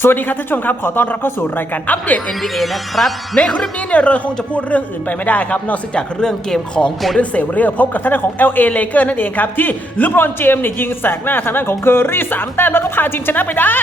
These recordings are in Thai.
สวัสดีครับท่านผู้ชมครับ ขอต้อนรับเข้าสู่รายการอัปเดต NBA นะครับ ในคลิปนี้เนี่ยเราคงจะพูดเรื่องอื่นไปไม่ได้ครับ นอกจากเรื่องเกมของ Golden s t a t e Warriors พบกับท่านของ LA Lakers นั่นเองครับ ที่ลูบรอนเจมส์เนี่ยยิงแสกหน้าทางด้านของเคอรี่3แต้มแล้วก็พาทีมชนะไปได้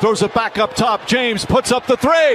Throws it back up top. James puts up the three.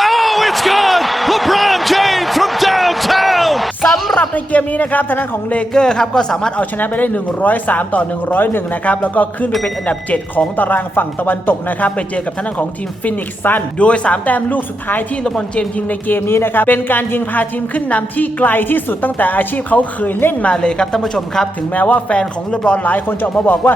Oh, it's gone! LeBron James from downtown. สำหรับในเกมนี้นะครับทางด้านของเลเกอร์ครับก็สามารถเอาชนะไปได้ 103 ต่อ 101 นะครับ แล้วก็ขึ้นไปเป็นอันดับ 7 ของตารางฝั่งตะวันตกนะครับ ไปเจอกับทางด้านของทีมฟินิกซ์ซันโดย 3 แต้มลูกสุดท้ายที่เลบรอนเจมส์ยิงในเกมนี้นะครับ เป็นการยิงพาทีมขึ้นนำที่ไกลที่สุดตั้งแต่อาชีพเขาเคยเล่นมาเลยครับท่านผู้ชมครับ ถึงแม้ว่าแฟนของเลบรอนหลายคนจะออกมาบอกว่า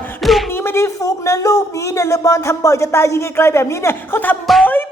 ลูกนี้ไม่ได้ฟุกนะลูกนี้เนี่ยเลบรอนทำบ่อยจะตายยิงไกลๆแบบนี้เนี่ยเขาทำบ่อยบ่อย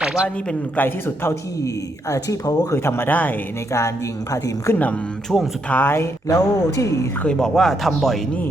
แต่ว่านี่เป็นไกลที่สุดเท่าที่อาชีพเขาก็เคยทำมาได้ในการยิงพาทีมขึ้นนำช่วงสุดท้าย แล้วที่เคยบอกว่าทำบ่อยนี่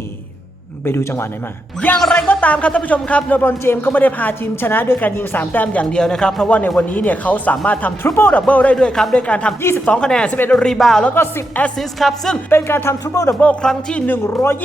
ไปดูจังหวะไหนมา อย่างไรก็ตามครับท่านผู้ชมครับเลบรอนเจมส์ก็ไม่ได้พาทีมชนะด้วยการยิง 3 แต้มอย่างเดียวนะครับ เพราะว่าในวันนี้เนี่ยเขาสามารถทำทริปเปิลดับเบิลได้ด้วยครับ ด้วยการทำ 22 คะแนน 11 รีบาวแล้วก็ 10 แอสซิสต์ครับ ซึ่งเป็นการทำทริปเปิลดับเบิลครั้งที่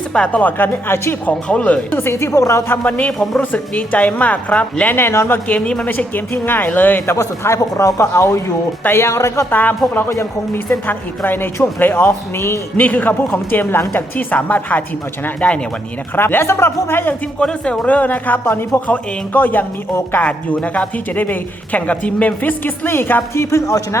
128 ตลอดการในอาชีพของเขาเลยซึ่งสิ่งที่พวกเราทำวันนี้ผมรู้สึกดีใจมากครับและแน่นอนว่าเกมนี้มันไม่ใช่เกมที่ง่ายเลย แต่ว่าสุดท้ายพวกเราก็เอาอยู่ แต่อย่างไรก็ตามพวกเราก็ยังคงมีเส้นทางอีกไกลในช่วงเพลย์ออฟนี้นี่คือคำพูดของเจมส์หลังจากที่สามารถพาทีมเอาชนะได้ในวันนี้นะครับ และสำหรับผู้แพ้อย่างทีม Golden s t a t e Warriors นะครับ ตอนนี้พวกเขาเองก็ยังมีโอกาสอยู่นะครับ ที่จะได้ไปแข่งกับทีม Memphis Grizzlies ครับ ที่เพิ่งเอาชนะ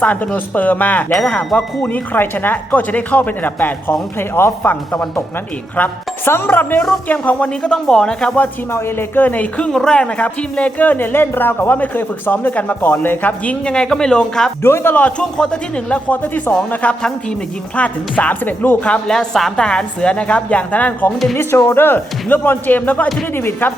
San Antonio Spurs มา และถ้าหากว่าคู่นี้ใครชนะก็จะได้เข้าเป็นอันดับ 8 ของเพลย์ออฟฝั่งตะวันตกนั่นเองครับสำหรับในรูปเกมของวันนี้ก็ต้องบอกนะครับว่าทีม LA Lakers ในครึ่งแรกนะครับทีม Lakers เนี่ยเล่นราวกับว่าไม่เคยฝึกซ้อมด้วยกันมาก่อนเลยครับยิงยังไงก็ไม่ลงครับโดยตลอดช่วงควอเตอร์ที่ 1 และควอเตอร์ที่2นะครับทั้งทีมเนี่ยยิงพลาดถึง 31 ลูกครับและ 3 ทหารเสือนะครับอย่างทางด้านของเดนิสโชเดอร์เลบรอนเจมส์แล้วก็อนโทนีเดวิดครับ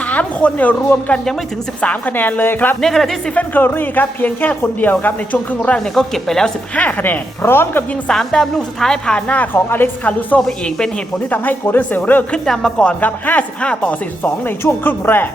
สามคนเนี่ยรวมกันยังไม่ถึง 13 คะแนนเลยครับในขณะที่สตีเฟนเคอร์รีครับเพียงแค่คนเดียวครับในช่วงครึ่งแรกเนี่ยก็เก็บไปแล้ว 15 คะแนน พร้อมกับยิง 3 แต้มลูกสุดท้ายผ่านหน้าของอเล็กซ์คารุโซไปอีกเป็นเหตุผลที่ทำให้โกลเด้นเซลลเลอร์ขึ้นนำมาก่อนครับ 55 ต่อ 42 ในช่วงครึ่งแรก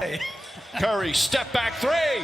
Curry, step back three.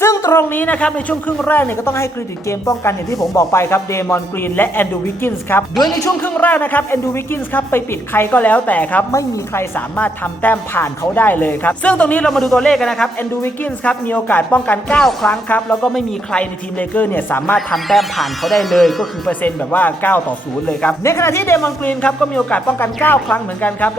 ซึ่งตรงนี้นะครับ ในช่วงครึ่งแรกเนี่ยก็ต้องให้เครดิตเกมป้องกันอย่างที่ผมบอกไปครับเดมอนกรีนและแอนดูวิกกินส์ครับ โดยในช่วงครึ่งแรกนะครับแอนดูวิกกินส์ครับไปปิดใครก็แล้วแต่ครับ ไม่มีใครสามารถทำแต้มผ่านเขาได้เลยครับ ซึ่งตรงนี้เรามาดูตัวเลขกันนะครับแอนดูวิกกินส์ครับมีโอกาสป้องกัน 9 ครั้งครับ แล้วก็ไม่มีใครในทีมเลเกอร์เนี่ยสามารถทำแต้มผ่านเขาได้เลย ก็คือเปอร์เซ็นต์แบบว่า 9 ต่อ 0 เลยครับในขณะที่เดมอนกรีนครับก็มีโอกาสป้องกัน 9 ครั้งเหมือนกันครับแ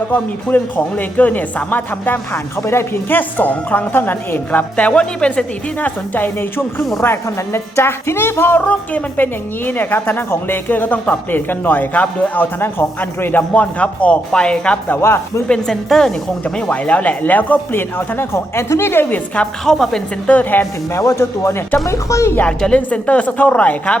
ล้วก็มีผู้เล่นของเลเกอร์เนี่ยสามารถทำแต้มผ่านเขาไปได้เพียงแค่ 2 ครั้งเท่านั้นเองครับแต่ว่านี่เป็นสถิติที่น่าสนใจในช่วงครึ่งแรกเท่านั้นนะจ๊ะ ทีนี้พอรูปเกมมันเป็นอย่างนี้เนี่ยครับทางด้านของเลเกอร์ก็ต้องปรับเปลี่ยนกันหน่อยครับ โดยเอาทางด้านของอันเดรดัมมอนครับออกไปครับแต่ว่ามึงเป็นเซนเตอร์เนี่ยคงจะไม่ไหวแล้วแหละ แล้วก็เปลี่ยนเอาทางด้านของแอนโทนีเดวิสครับเข้ามาเป็นเซนเตอร์แทนถึงแม้ว่าเจ้าตัวเนี่ยจะไม่ค่อยอยากจะเล่นเซนเตอร์สักเท่าไหร่ครับ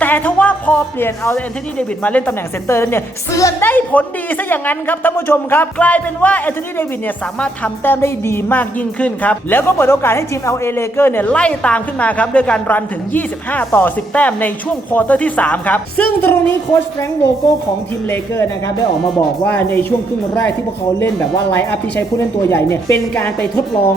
แต่ถ้าว่าพอเปลี่ยนเอาแอนโทนีเดวิสมาเล่นตำแหน่งเซนเตอร์แล้วเนี่ยเสือนได้ผลดีซะอย่างนั้นครับท่านผู้ชมครับ กลายเป็นว่าแอนโทนีเดวิสเนี่ยสามารถทำแต้มได้ดีมากยิ่งขึ้นครับแล้วก็เปิดโอกาสให้ทีีม LA Lakers เนี่ยไล่ตามขึ้นมาครับ ด้วยการรันถึง 25 ต่อ 10 แต้มในช่วงควอเตอร์ที่ 3 ครับ ซึ่งตรงนี้โค้ชแฟรงค์โวโก้ของทีมเลเกอร์นะครับ ได้ออกมาบอกว่าในช่วงครึ่งแรกที่พวกเขาเล่นแบบว่าไลน์อัพที่ใช้ผู้เล่นตัวใหญ่เนี่ย เป็นการไปทดลอง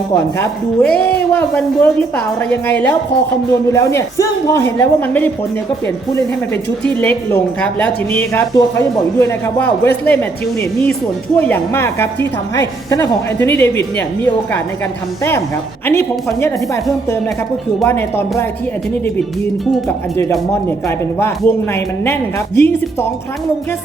ก่อนครับ ดูเอ๊ว่ามันเวิร์กหรือเปล่าอะไรยังไง แล้วพอคำนวณดูแล้วเนี่ยซึ่งพอเห็นแล้วว่ามันไม่ได้ผลเนี่ยก็เปลี่ยนผู้เล่นให้มันเป็นชุดที่เล็กลงครับแล้วทีนี้ครับตัวเขายังบอกอีกด้วยนะครับว่าเวสเลย์แมทธิวเนี่ยมีส่วนช่วยอย่างมากครับที่ทำให้ทางด้านของแอนโทนีเดวิดเนี่ยมีโอกาสในการทำแต้มครับอันนี้ผมขออนุญาตอธิบายเพิ่มเติมนะครับก็คือว่าในตอนแรกที่แอนโทนีเดวิดยืนคู่กับอันเดรดัมมอนเนี่ยกลายเป็นว่าวงในมันแน่นครับยิง 12 ครั้งลงแค่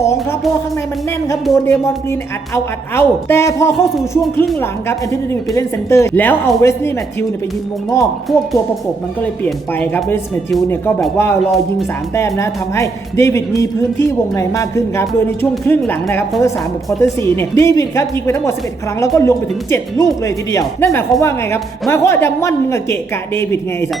2 ครับเพราะว่าข้างในมันแน่นครับโดนเดมอนกรีนอัดเอาอัดเอา แต่พอเข้าสู่ช่วงครึ่งหลังครับแอนโทนีเดวิดไปเล่นเซนเตอร์แล้วเอาเวสลีย์แมทธิวเนี่ยไปยืนวงนอก พวกตัวประกบมันก็เลยเปลี่ยนไปครับเวสลีย์แมทธิวเนี่ยก็แบบว่ารอยิง 3 แต้มนะทำให้เดวิดมีพื้นที่วงในมากขึ้นครับโดยในช่วงครึ่งหลังนะครับควอเตอร์สามกับควอเตอร์สี่เนี่ยเดวิดครับยิงไปทั้งหมด 11 ครั้งแล้วก็ลงไปถึง 7 ลูกเลยทีเดียว นั่นหมายความว่าไงครับหมายความว่าดัมมอนมึงอะเกะกะเดวิดไงไอ้สัต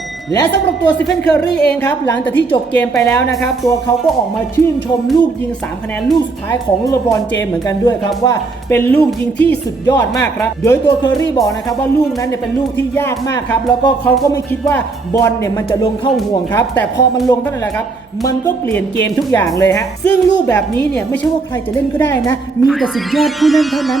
ว์และสำหรับตัวสตีเฟนเคอร์รีเองครับ หลังจากที่จบเกมไปแล้วนะครับ ตัวเขาก็ออกมาชื่นชมลูกยิง 3 คะแนนลูกสุดท้ายของเลบรอนเจมเหมือนกันด้วยครับ ว่าเป็นลูกยิงที่สุดยอดมากครับ โดยตัวเคอร์รีบอกนะครับว่าลูกนั้นเนี่ยเป็นลูกที่ยากมากครับ แล้วก็เขาก็ไม่คิดว่าบอลเนี่ยมันจะลงเข้าห่วงครับ แต่พอมันลงเท่านั้นแหละครับ มันก็เปลี่ยนเกมทุกอย่างเลยฮะซึ่งลูกแบบนี้เนี่ยไม่ใช่ว่าใครจะเล่นก็ได้นะ มีแต่สุดยอดผู้เล่นเท่านั้น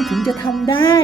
ถึงจะทำได้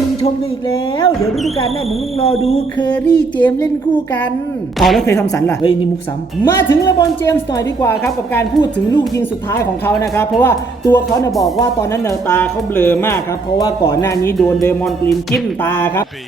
มึงชมกันอีกแล้ว เดี๋ยวฤดูกาลหน้ามต้องรอดูเคอรี่เจมส์เล่นคู่กันอ๋อแล้วเคยทำสันล่ะเฮ้ยนี่มุกซ้ำมาถึงเลบอนเจมส์หน่อยดีกว่าครับกับการพูดถึงลูกยิงสุดท้ายของเขานะครับเพราะว่าตัวเขาเนี่ยบอกว่าตอนนั้นแนตาเขาเบลอมากครับเพราะว่าก่อนหน้านี้โดนเดมอนกรีนจิ้มตาครับ Be,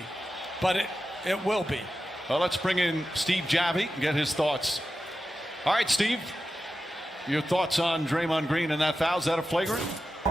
but it, it will be. Well, let's bring in Steve Javi and get his thoughts. All right, Steve, your thoughts on Draymond Green and that foul? Is that a flagrant?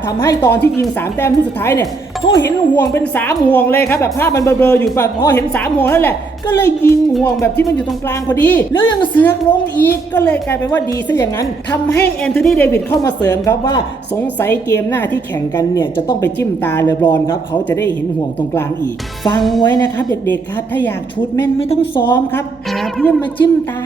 ทำให้ตอนที่ยิง 3 แต้มลูกสุดท้ายเนี่ยเขาเห็นห่วงเป็น 3 ห่วงเลยครับแบบภาพมันเบลอๆอยู่แบบพอเห็น 3 ห่วงนั่นแหละ ก็เลยยิงห่วงแบบที่มันอยู่ตรงกลางพอดี แล้วยังเสือกลงอีกก็เลยกลายเป็นว่าดีซะอย่างนั้นทำให้แอนโทนีเดวิดเข้ามาเสริมครับว่าสงสัยเกมหน้าที่แข่งกันเนี่ยจะต้องไปจิ้มตาเลบรอนครับเขาจะได้เห็นห่วงตรงกลางอีก ฟังไว้นะครับเด็กๆครับ ถ้าอยากชุดแม่นไม่ต้องซ้อมครับหาเพื่อนมาจิ้มตา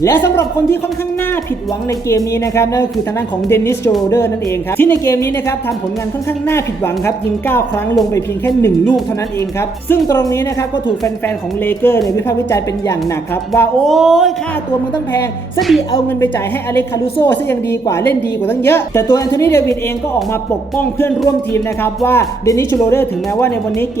และสำหรับคนที่ค่อนข้างน่าผิดหวังในเกมนี้นะครับนั่นก็คือทางด้านของเดนนิสโจโรเดอร์นั่นเองครับที่ในเกมนี้นะครับทำผลงานค่อนข้างน่าผิดหวังครับยิง 9 ครั้งลงไปเพียงแค่ 1 ลูกเท่านั้นเองครับซึ่งตรงนี้นะครับก็ถูกแฟนๆของเลเกอร์เนี่ยวิพากษ์วิจารณ์เป็นอย่างหนักครับว่าโอ้ยค่าตัวมึงต้องแพงซะดีเอาเงินไปจ่ายให้อเล็กคารูโซซะยังดีกว่าเล่นดีกว่าตั้งเยอะ แต่ตัวแอนโทนีเดวิดเองก็ออกมาปกป้องเพื่อนร่วมทีมนะครับว่าเดนนิสโจโรเดอร์ถึงแม้ว่าในวันนี้เก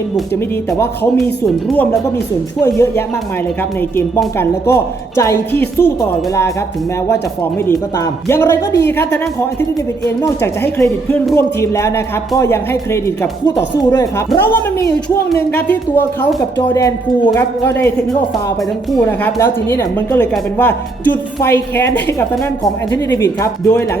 มบุกจะไม่ดี แต่ว่าเขามีส่วนร่วมแล้วก็มีส่วนช่วยเยอะแยะมากมายเลยครับในเกมป้องกัน แล้วก็ใจที่สูู้ตลอดเวลาครับ ถึงแม้ว่าจะฟอร์มไม่ดีก็ตาม อย่างไรก็ดีครับทางด้านของแอนโทนีเดวิดเองนอกจากจะให้เครดิตเพื่อนร่วมทีมแล้วนะครับ ก็ยังให้เครดิตกับคู่ต่อสู้ด้วยครับ เพราะว่ามันมีอยู่ช่วงหนึ่งครับที่ตัวเขากับจอแดนพูครับก็ได้เทคนิคฟาวไปทั้งคู่นะครับ แล้วทีนี้เนี่ยมันก็เลยกลายเป็นว่าจุดไฟแค้นให้กับทางด้านของแอนโทนีเดวิดครับ โดยหลัง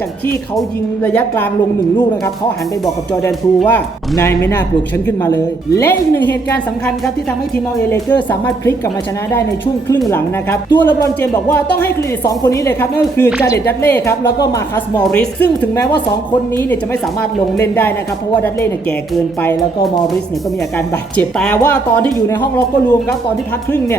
จากที่เขายิงระยะกลางลงหนึ่งลูกนะครับเขาหันไปบอกกับจอแดนพูว่านายไม่น่าปลุกฉันขึ้นมาเลย และอีกหนึ่งเหตุการณ์สำคัญครับที่ทำให้ทีมเราเอเลเกอร์สามารถพลิกกลับมาชนะได้ในช่วงครึ่งหลังนะครับตัวเลบรอนเจมบอกว่าต้องให้เครดิตสองคนนี้เลยครับนั่นก็คือจาเดตดัตเล่ครับแล้วก็มาคัสมอริสซึ่งถึงแม้ว่า 2 คนนี้เนี่ยจะไม่สามารถลงเล่นได้นะครับเพราะว่าดัตเล่เนี่ยแก่เกินไปแล้วก็มอริสเนี่ยก็มีอาการบาดเจ็บแต่ว่าตอนที่อยู่ในห้องล็อกก็รวมครับตอนที่พักครึ่งเนี่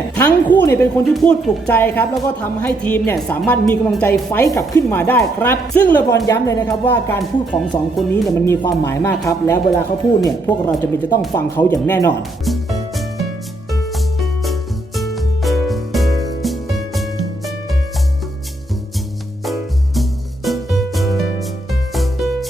ยทั้งคู่เนี่ยเป็นคนที่พูดปลุกใจครับแล้วก็ทำให้ทีมเนี่ยสามารถมีกำลังใจไฟกลับขึ้นมาได้ครับ ซึ่งเลบรอนย้ำเลยนะครับว่าการพูดของสองคนนี้เนี่ยมันมีความหมายมากครับแล้วเวลาเขาพูดเนี่ยพวกเราจะเป็นจะต้องฟังเขาอย่างแน่นอน